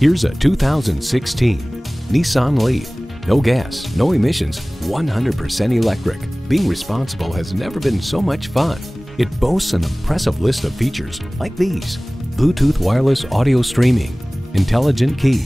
Here's a 2016 Nissan Leaf. No gas, no emissions, 100% electric. Being responsible has never been so much fun. It boasts an impressive list of features like these. Bluetooth wireless audio streaming, intelligent key,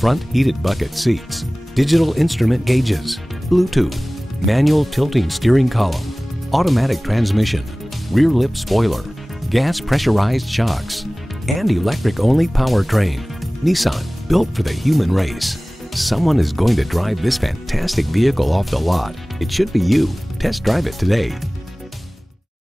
front heated bucket seats, digital instrument gauges, Bluetooth, manual tilting steering column, automatic transmission, rear lip spoiler, gas pressurized shocks, and electric-only powertrain. Nissan, built for the human race. Someone is going to drive this fantastic vehicle off the lot. It should be you. Test drive it today.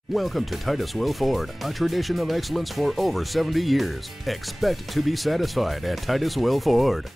Welcome to Titus-Will Ford, a tradition of excellence for over 70 years. Expect to be satisfied at Titus-Will Ford.